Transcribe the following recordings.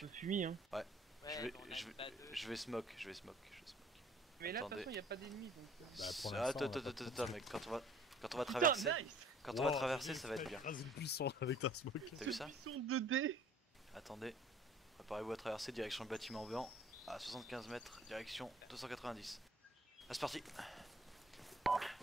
peu fumé hein. Ouais, je vais, je vais, je vais smoke, je vais smoke, je vais smoke. Mais là, de toute Attendez. façon, y a pas d'ennemis donc. euh. Bah, pour Ah, attends, attends, attends, attends, mec, quand on va, quand on va Putain, traverser, nice quand on va traverser, ça va être bien. Le buisson avec ta smoke. T'as vu ça buisson 2D Attendez, préparez-vous à traverser direction le bâtiment blanc à 75 mètres, direction 290. Ah, c'est parti.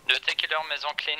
De T-Killer, maison clean.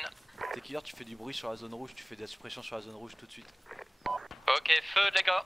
T'es killer, tu fais du bruit sur la zone rouge, tu fais de la suppression sur la zone rouge tout de suite. Ok, feu les gars.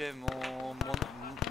Ok, mon, mon,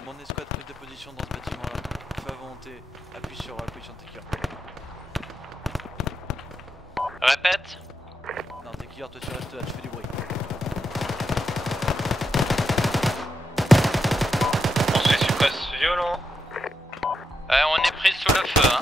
mon escouade prise de position dans ce bâtiment là. Feu volonté, appuie sur, appuie sur T-Killer. Répète. Non, T-Killer, toi tu restes là, tu fais du bruit. On se suppresse violent. Euh, on est pris sous le feu, hein.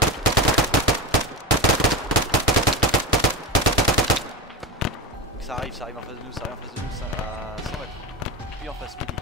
Ça arrive, ça arrive en face de nous, ça arrive en face de nous, ça à 100 mètres. Puis en face midi.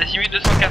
Azimut 204.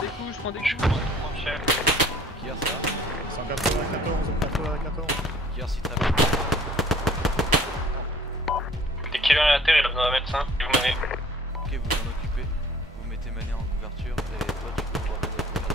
Des coups, je prends des Je coups. prends mon chef. Killer, ça va 194, 194. Killer, si très bien. T-Killer à la terre, il a besoin d'un médecin. Vous m'avez. Ok, vous vous en occupez. Vous mettez Mané en couverture et toi tu peux voir Mané en couverture.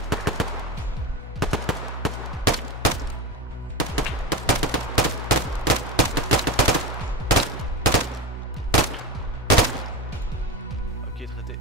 Ok, traité.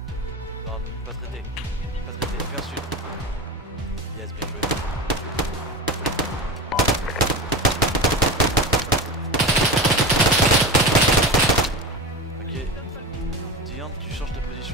Non, pas traité. Pas traité. Vers sud. Yes, bien joué.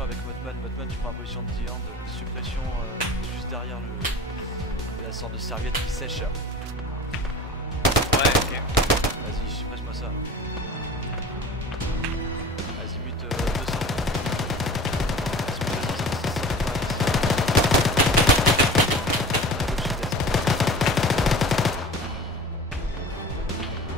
Avec Motman. Motman, tu prends la position de. Suppression euh, juste derrière la sorte de serviette qui sèche. Ouais, ok.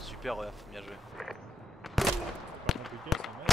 Super, ouais, bien joué. Pas compliqué, c'est mal.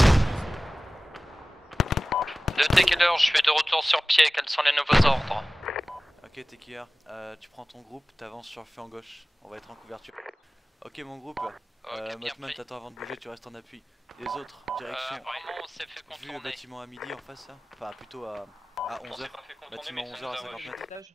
De T-Killer, je suis de retour sur pied. Quels sont les nouveaux ordres Ok, Tekir, euh, tu prends ton groupe, t'avances sur le flanc gauche. On va être en couverture. Ok, mon groupe. Euh, Ok, bien Motman, pris. t'attends avant de bouger, tu restes en appui. Les autres, Euh, direction. apparemment, on s'est fait Vu le bâtiment à midi en face, Enfin, plutôt à, à On 11h. s'est pas fait contourner, Bâtiment mais ça 11h à nous a 50 rejoint. mètres. Étage.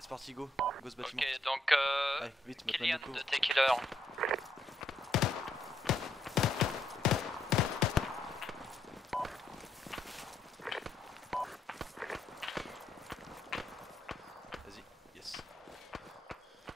C'est parti, go. Go ce bâtiment. Ok, donc euh, Allez, vite, court. de T-Killer. Vas-y, yes.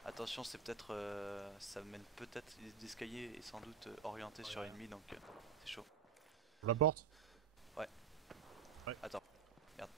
Attention, c'est peut-être. euh, ça mène peut-être des escaliers et sans doute euh, orienté sur ennemi donc euh, c'est chaud. On la porte? Attends, merde.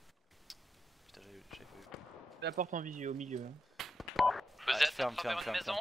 Putain, j'avais j'avais pas vu. La porte en visu au milieu. hein. Vous êtes ferme, ferme, ferme, maison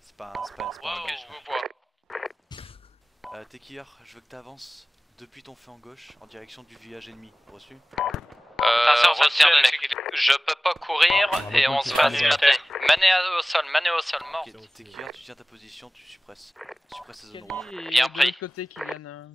C'est pas, un- c'est pas, c'est pas un Ok, je vous vois. Euh, Tekir, je veux que t'avances depuis ton flanc gauche en direction du village ennemi. Reçu Euh, reçu, mec. Je peux pas courir Ah, et bah, on se va vas-y. se mater. Mané au sol, mané au sol, mort. Ok, Tekir, tu tiens ta position, tu suppresses. Tu suppresses la zone Kali rouge. et Bien de pris. l'autre côté hein.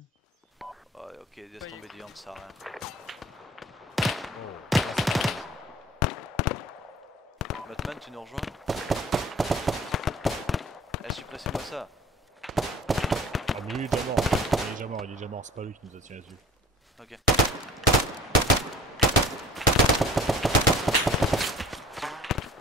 Ouais, ok, laisse tomber Dion, ça sert à rien. Oh. Batman, tu nous rejoins Eh, suppressez-moi ça. Ah, mais lui, il est déjà mort. Il est déjà mort, il est déjà mort. C'est pas lui qui nous a tiré dessus. Ok.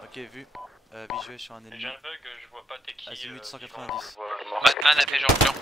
Ok, vu. Euh, visuel sur un ennemi. J'ai un bug, je vois pas t'es qui. Azimut euh, 190. vivant, je vois- Batman a fait jonction.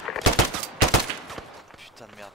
Putain de merde.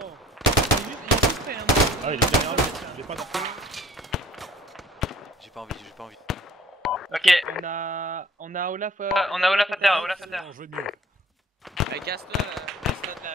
Oh. Il est il hein. Ah, il est derrière lui, il est pas dans J'ai pas envie, j'ai pas envie. Ok, on a. On a Olaf. euh, on a Olaf à terre, Olaf à terre. Vais mieux. Euh, Casse-toi, là. Casse-toi de la.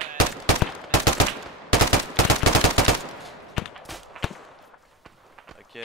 Ok.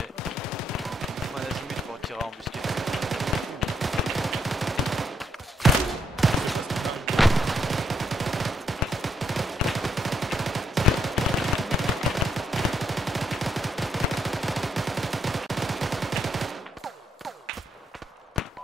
Moi, la limite pour tirer en embusqué.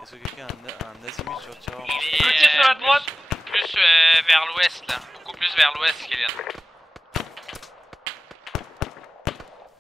Est-ce que quelqu'un a un, un azimut sur tireur Il est, Petit sur la droite. Plus, plus, euh, vers l'ouest là. Beaucoup plus vers l'ouest, Kylian.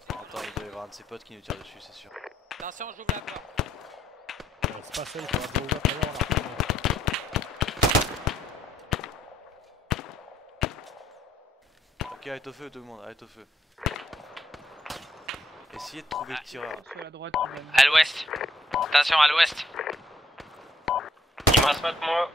Attends, il doit y avoir un de ses potes qui nous tire dessus, c'est sûr. Attention, j'ouvre la porte. C'est pas ça, il faudra que je ouvre tout à l'heure là. Ok, arrête au feu tout le monde, arrête au feu. Essayez de trouver le tireur. Tu vas- À l'ouest. Attention, à l'ouest. Me de moi.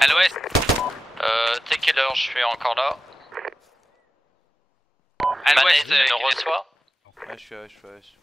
À l'ouest. Euh, t'es quelle heure Je suis encore là. À l'ouest, euh, nous Kylian. reçoit Ouais, je suis à je suis à je suis-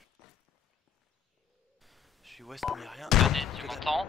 Je suis ouest, mais rien. Tu m'entends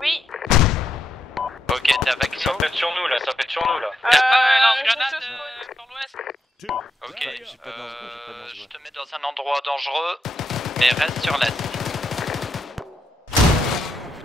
Oui. Ok, t'es avec nous. pète sur nous là, ça pète sur nous là. Pas un Euh, euh, sur l'ouest Tu- Ok, euh, lance-grenade. je te mets dans un endroit dangereux, mais reste sur l'est.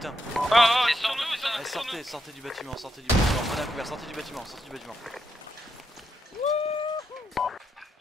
Oh putain. Oh, oh, C'est sur nous, Allez, sortez, sortez du bâtiment, sortez du bâtiment. Prenez un couvert, sortez du bâtiment, sortez du bâtiment.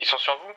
Ils sont sur vous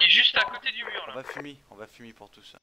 Il est juste à côté du mur On va fumer, on va fumer pour tous.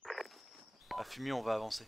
À fumer, on va avancer.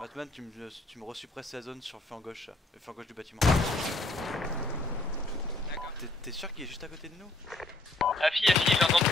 Batman, tu me, tu me resuppresses la zone sur le flanc gauche, là. le flanc gauche du bâtiment. T'es- T'es sûr qu'il est juste à côté de nous? Afi, Afi, j'entends.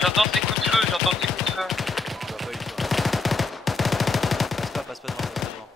J'entends ses coups de feu, j'entends ses coups de feu. Je vois pas du tout. Passe pas, passe pas devant, passe pas devant.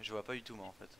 Je vois pas du tout moi en fait.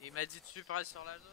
Il m'a dit de suivre sur la zone.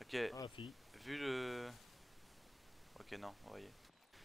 Ok, Ah, fille. vu le... Ok non, on va y aller.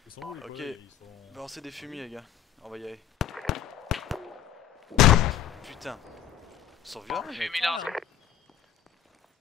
Ils sont où les Ok. Ils sont. Balancer des fumis les gars, on va y aller. Putain. Ils sont violents les. Fumis lance. Ouais,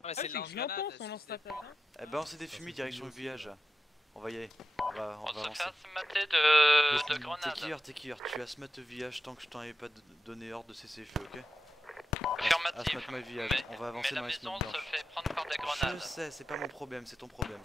Ah, c'est lance-grenade. l'entends son lance-patate. hein. Eh balancer des fumis direction le village. là. On va y aller. On va, on On va se avancer. fait mater de, de T'es grenades. killer, t'es killer, tu as le village tant que je t'en ai pas donné ordre de cesser le feu, ok Affirmatif. Asmat le village, Mais, on va mais avancer la dans les maison semaines se blanches. fait prendre par des Je sais, c'est pas mon problème, c'est ton problème.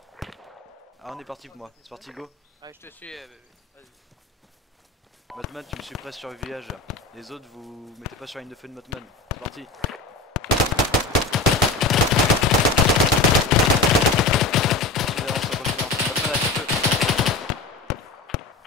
Ah, on est parti pour moi, c'est parti, go. Ouais, je te suis. euh, Vas-y. Batman, tu me suppresses sur le village. là. Les autres, vous mettez pas sur la ligne de feu de Batman. C'est parti. Continuez d'avancer, continuez d'avancer. Batman, lâche le feu.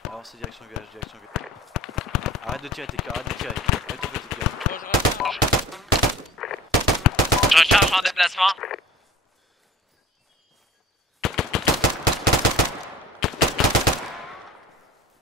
Avancez direction le village, direction le village. Arrête de tirer, arrête de tirer. Arrête de tirer. Bon, je recharge. Je recharge en déplacement.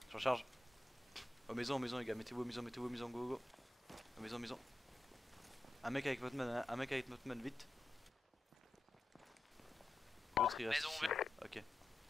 Je recharge. Aux maisons, aux maisons les gars, mettez-vous aux maisons, mettez-vous aux maisons, go go maisons, aux maisons. Un mec avec Motman, un, un mec avec Motman, vite. L'autre il reste Maison ici. Ok.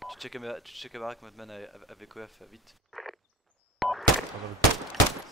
Tu check tu check baraque Motman avec, avec OF, vite.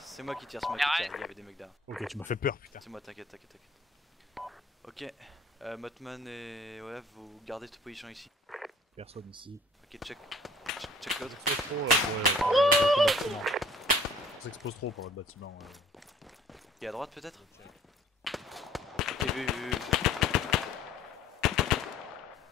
C'est moi qui tire, c'est moi qui tire, il y avait des mecs derrière. Ok, tu m'as fait peur, putain. C'est moi, t'inquiète, t'inquiète, t'inquiète. Ok. Euh, Motman et OF, vous gardez cette position ici. Personne ici. Ok, check. Check, check On l'autre. s'expose trop euh, pour, euh, euh, pour le bâtiment. On s'expose trop pour votre bâtiment. euh. Qui est à droite peut-être Ok, vu, vu, vu.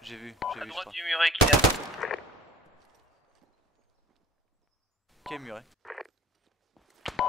J'ai vu, j'ai À vu, je droite du muret, Kylian. Quel muret?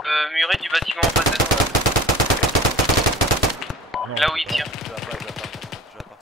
Euh, muret du bâtiment en face de nous là. Non, Là où il tire. Je pas, je pas,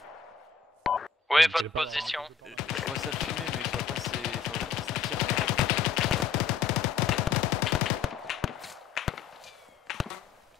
il votre position il est pas là. Je vois ça fumer, mais je vois pas ses. Je vois pas ses tirs.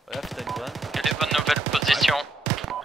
Voilà, t'as une est votre nouvelle position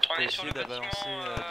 On est sur le balancer euh,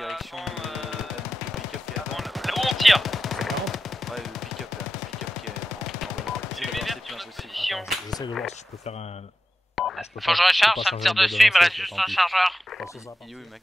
Attends, J'essaie de voir si je peux faire un. Je peux Faut que je recharge, ça me tire dessus, il me reste juste un chargeur. Il est où mec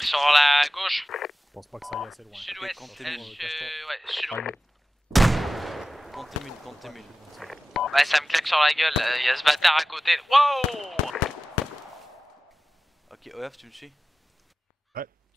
Sur la gauche, Je pense pas que ça aille assez loin. sud-ouest. Euh. Ouais, sud-ouest. Compte tes mines, compte tes mines. Ouais, ça me claque sur la gueule, il y a ce bâtard à côté. Wow Ok, OF, tu me suis?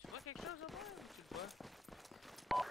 Tu vois quelque chose au moins ou tu le vois?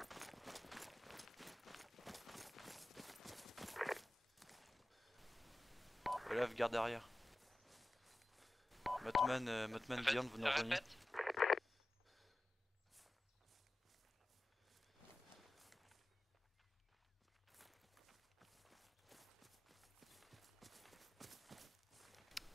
OF, garde derrière. Motman, euh, Motman, Dion, vous nous rejoignez.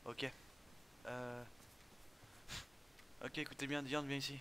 Ok. Euh... Ok, écoutez bien, Diane, viens ici.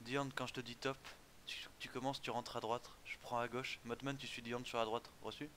Diane, quand je te dis top, tu, tu commences, tu rentres à droite. Je prends à gauche. Motman, tu suis Diane sur la droite. Reçu?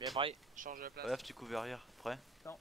Bien prêt, change de place. Olaf, tu couvres arrière. Prêt Non.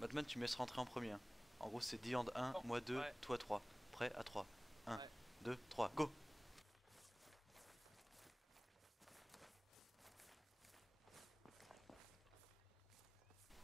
Motman, tu me laisses rentrer en premier. hein. En gros, c'est Diane 1, Non. moi 2, Ouais. toi 3. Prêt à 3. 1, Ouais. 2, 3, go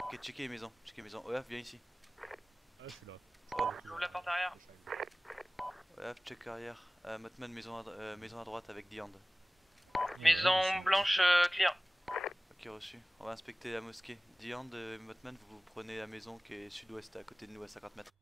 Ok, checkez les maisons. Checkez les maisons. Olaf, viens ici. Ah, je suis là. Oh. J'ouvre la porte arrière. Olaf, check arrière. Euh, Motman, maison à, euh, maison à droite avec Diand. Maison blanche euh, clear. Ok, reçu. On va inspecter la mosquée. Diand, euh, Motman, vous, vous prenez la maison qui est sud-ouest, à côté de nous, à 50 mètres.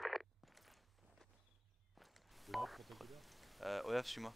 Euh, Olaf, suis-moi.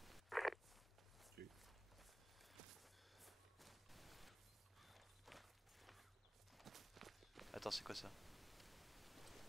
Attends, c'est quoi ça?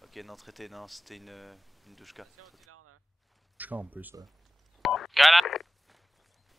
Ok, non, traité, non, c'était une, une douchka. Suis en plus, ouais. Grenade.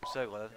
Où ça, grenade?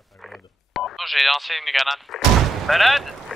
Non, j'ai lancé une grenade. Malade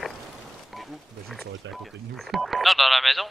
Mais où Imagine, ça aurait été à côté de nous. Non, dans la maison.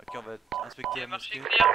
Ok, on va inspecter la clear.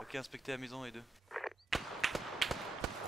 Ok, inspecter la maison et deux.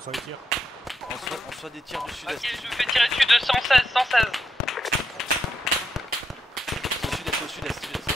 Sur les tirs. On soit, on soit des tirs du sud-est. Ok, je vous fais tirer dessus de 116, 116. Au sud-est, au sud-est, sud-est.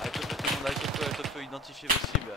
Avec le feu, tout le monde, avec le feu, avec le feu, identifiez vos cibles.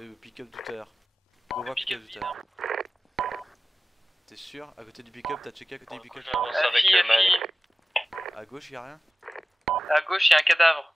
Euh, pick-up tout à l'heure. Go voir pick-up tout à l'heure. T'es sûr À côté du pick-up, t'as checké à côté du pick-up fille. À gauche, y'a rien À gauche, il y a un cadavre.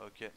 Ok.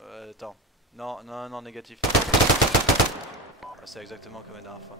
Euh, attends. Non, non, non, négatif. Ah, c'est exactement comme la dernière fois.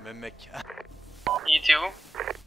Même mec. Il était où?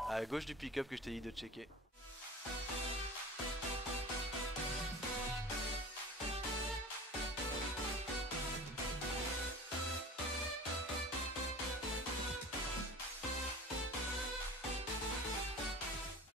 À gauche du pick-up que je t'ai dit de checker.